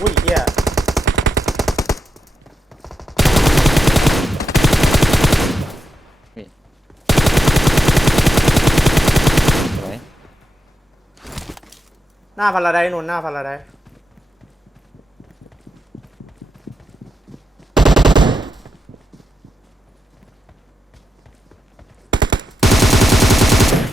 อุ้ยเฮียสวยหน้าพาราไดซ์นนหน้าพาราไดซ์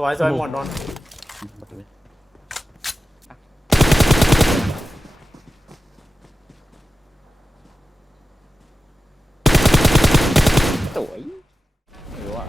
สวยสวยหมดนนหมดเลยสวยไม่รู้อะ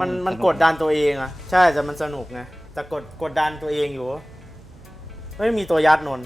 มันมันกดดันตัวเองอะใช่แต่มันสนุกไงแต่กดกดดันตัวเองอยู่เฮ้ยมีตัวยัดนน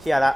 เคลียร์ละ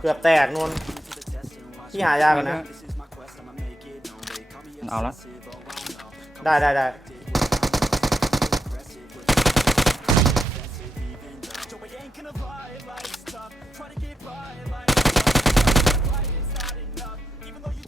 เกือบแตกนนที่หายากกว่านะมันเอาละได้ได้ได้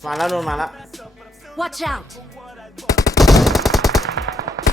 มาแล้วนนมาแล้ว Watch out!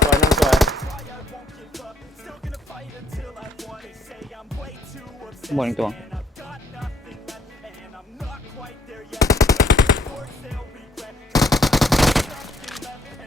สวยนนสวยหมดอีกตัว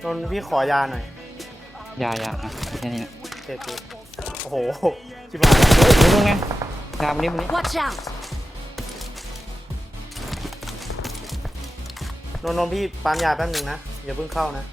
นนพี่ขอยาหน่อยยายาอะแค่นี้นะเจ็บโอ้โห ชิบหายแล้วเฮ้ยรู้ไงยาวันนี้วันนี้ Watch out! นนนนพี่ปั๊มยาแป๊บหนึงนะ อย่าเพิ่งเข้านะ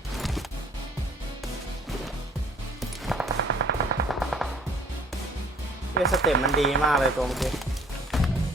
เรียสเต็ปมันดีมากเลยตัวเมื่อกี้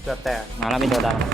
เกือบแตกมาแล้วมีตัวดันซ้า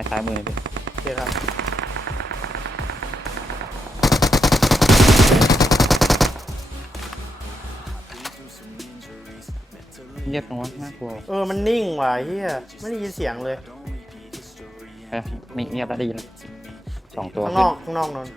ยซ้ายมือเลยพี่โอเคครับเงียบตรงวะน่ากลัวเออมันนิ่งว่ะเฮียไม่ได้ยินเสียงเลยเอ้ยไม่เงียบแล้วได้ยินแล้วสองตัวข้างนอกข้างนอกนน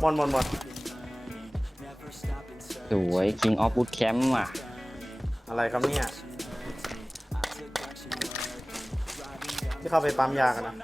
หมดหมดหมดส วย King of Boot Camp อะ อะไรครับเนี่ย ที่เข้าไปปั๊มยากันนะ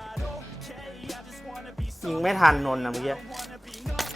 ยิงไม่ทันนนนะเมื่อกี้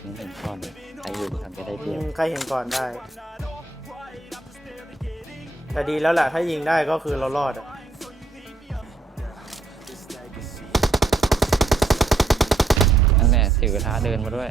ผมเห็นก่อนใครอยู่ทำจะได้เปรียบอืมใครเห็นก่อนได้ แต่ดีแล้วแหละถ้ายิงได้ก็คือเรารอดอะนั่นแหละถือกระทะเดินมาด้วย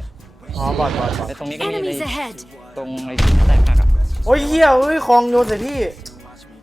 อ๋อบอดบอดบอดไอ้ตรงนี้ก็มี Enemies ไอ้ ahead! ตรงไอ้ที่แตกหักอะโอ้ยเฮียเอ้ยคลองโยนใส่พี่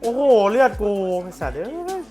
โอ้โห เลือดกูไอ้สัตว์เอ้ย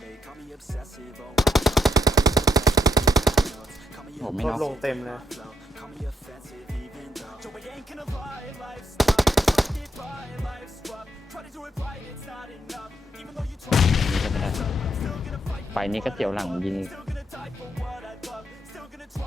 ผมไม่ลน็ดอกลงเต็มเลยไฟนี้ก็เสียวหลังยิง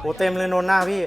โอ้เต็มเลยโนนหน้าพี่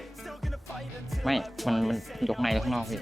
ไม่ มันมันยกในข้างนอกพี่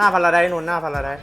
น้าพาราไดซ์นนหน้าพาราไดซ์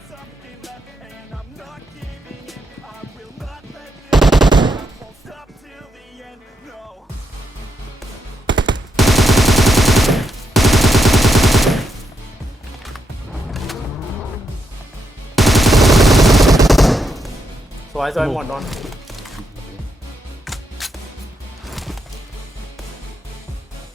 สวยสวยหมดนน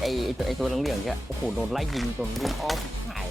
ไอไอตัวไอตัวเหลืองๆเนี่ยโอ้โหโดนไล่ยิงจนลูกอ้อมหาย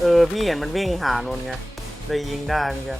เออพี่เห็นมันวิ่งหาโนนไงเลยยิงได้เมื่อกี้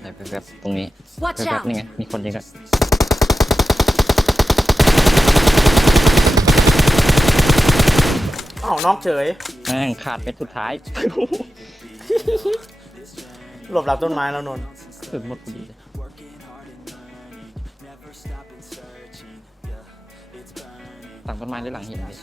ไหนเป็นแบบตรงนี้ Watch เป็นแบบ out! นี่ไงมีคนยิงอะอ้าวน้องเฉย แม่งขาดเป็นสุดท้าย หลบหลับต้นไม้แล้วนนสุดหมดพอดีเลย หลังต้นไม้หรือหลังหินดิ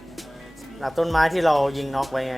หลับต้นไม้ที่เรายิงน็อกไว้ไง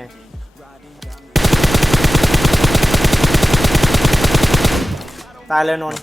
ตายเลยนนท์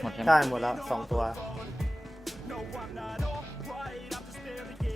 หมดใช่ไหมด้หมดแล้วสองตัว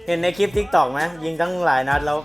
เห็นในคลิปทิกตอกไหมยิงตั้งหลายนัดแล้ว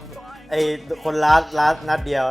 ไอ้คนลัดลัดนัดเดียว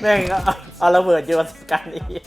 แม่งก็เอาเอาระเบิดโยนกันอีก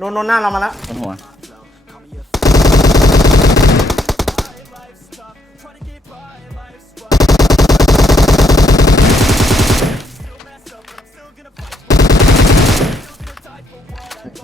โนนโนนหน้าเรามาแล้วบนหัว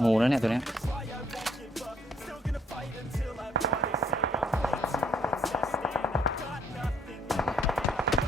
งูแล้วเนี่ยตัวเนี้ย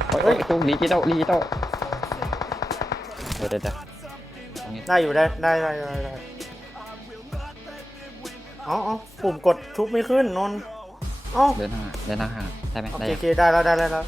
โอ้ยโอ้ยตู้ดิจิตอลดิจิตอลเดี๋ยวเดี๋ยวเดี๋ยวตรงนี้ ได้อยู่ได้ได้ได้ได้ได้ เอ๋อาปุ่มกดทุบไม่ขึ้นนนท์เอ้าเดินห่างเดินห่างได้ไหมโอได้เคยัโองเคได้แล้วได้แล้วได้แล้ว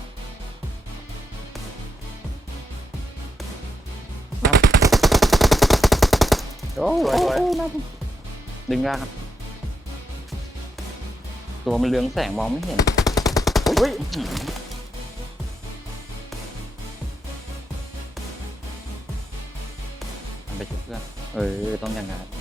โอ้สวยสวยดึงยากครับ ตัวมันเรืองแสงมองไม่เห็นอุ้ยอื้อหือมันไปช่วยเพื่อนเออต้องอย่างนั้นรั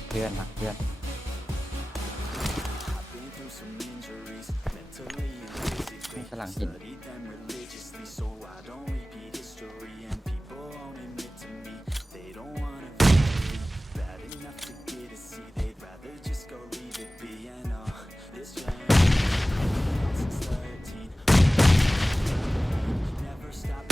กเพื่อนรักเพื่อนไม่สลังหิน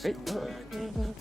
เฮ้ยเออเฮ้ย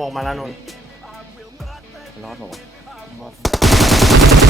วงมาแล้วนนท์ รอดบอกว่ารอด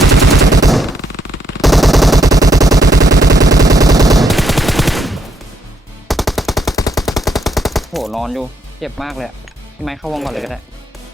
โหนอนอยู่ เจ็บมากเลยอะพี่ไม้เข้าวงก่อนเลยก็ได้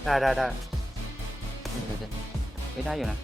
ได้ได้ได้เดี๋ยวๆเฮ้ยได้อยู่นะ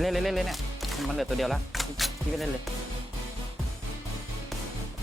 เล่นเล่นเล่นเล่นเนี่ย มันเหลือตัวเดียวแล้วพี่พี่ไปเล่นเลย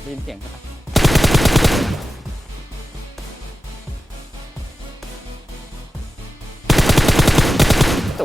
ได้ยินเสียงใช่ปะ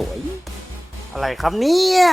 วย อะไรครับเนี่ย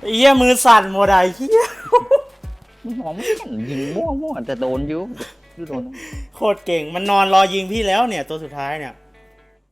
ไอ้เหี้ยมือสั่นหมดไอ้เหี้ยมองไม่เห็นยิงมั่วมั่วแต่โดนอยุโดน โคตรเก่งมันนอนรอยิงพี่แล้วเนี่ยตัวสุดท้ายเนี่ย